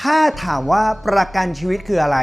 ถ้าถามว่าประกันชีวิตคืออะไร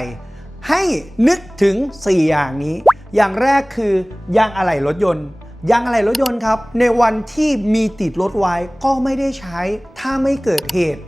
ให้นึกถึง 4 อย่างนี้ อย่างแรกคือยางอะไหล่รถยนต์ยางอะไหล่รถยนต์ครับ ในวันที่มีติดรถไว้ก็ไม่ได้ใช้ ถ้าไม่เกิดเหตุ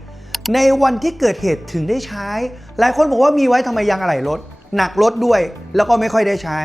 ในวันที่เกิดเหตุถึงได้ใช้ หลายคนบอกว่ามีไว้ทำไมยางอะไหล่รถ หนักรถด้วย แล้วก็ไม่ค่อยได้ใช้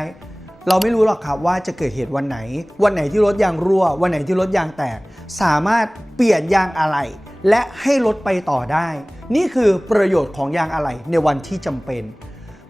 เราไม่รู้หรอกครับว่าจะเกิดเหตุวันไหน วันไหนที่รถยางรั่ว วันไหนที่รถยางแตก สามารถเปลี่ยนยางอะไหล่ และให้รถไปต่อได้ นี่คือประโยชน์ของยางอะไหล่ในวันที่จำเป็น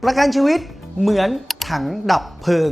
ประกันชีวิตเหมือนถังดับเพลิง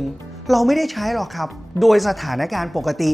เราไม่ได้ใช้หรอกครับ โดยสถานการณ์ปกติ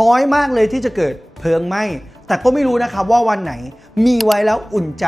น้อยมากเลยที่จะเกิดเพลิงไหม้แต่ก็ไม่รู้นะครับว่าวันไหนมีไว้แล้วอุ่นใจ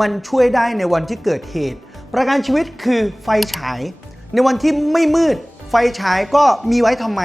มันช่วยได้ในวันที่เกิดเหตุ ประกันชีวิตคือไฟฉาย ในวันที่ไม่มืด ไฟฉายก็มีไว้ทำไม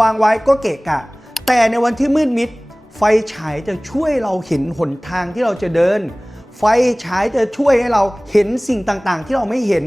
วางไว้ก็เกะกะ แต่ในวันที่มืดมิด ไฟฉายจะช่วยเราเห็นหนทางที่เราจะเดิน ไฟฉายจะช่วยให้เราเห็นสิ่งต่างๆ ที่เราไม่เห็น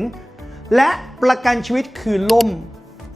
และประกันชีวิตคือล่ม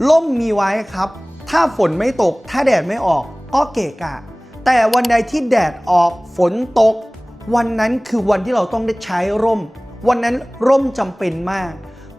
ล่มมีไว้ครับ ถ้าฝนไม่ตก ถ้าแดดไม่ออกก็เกะกะ แต่วันใดที่แดดออกฝนตก วันนั้นคือวันที่เราต้องได้ใช้ร่ม วันนั้นร่มจำเป็นมาก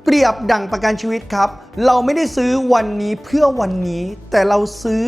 เปรียบดังประกันชีวิตครับ เราไม่ได้ซื้อวันนี้เพื่อวันนี้ แต่เราซื้อ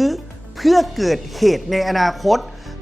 เพื่อเกิดเหตุในอนาคต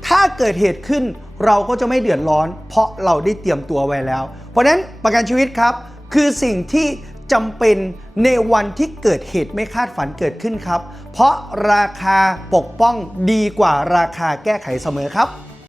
ถ้าเกิดเหตุขึ้นเราก็จะไม่เดือดร้อน เพราะเราได้เตรียมตัวไว้แล้ว เพราะฉะนั้นประกันชีวิตครับ คือสิ่งที่จำเป็นในวันที่เกิดเหตุไม่คาดฝันเกิดขึ้นครับ เพราะราคาปกป้องดีกว่าราคาแก้ไขเสมอครับ